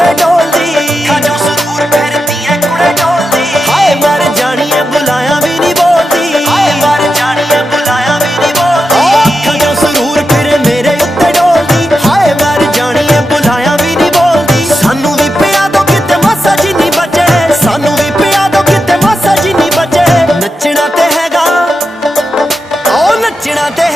I don't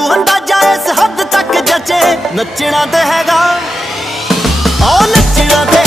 ਤੂੰ ਅੰਦਾਜ਼ਾ ਇਸ ਹੱਦ ਤੱਕ ਜਚੇ। ਨੱਚਣਾ ਤੇ ਹੈਗਾ। ਓ ਨੱਚਣਾ ਤੇ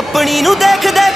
ਆਪਣੀ ਨੂੰ ਦੇਖਦੇ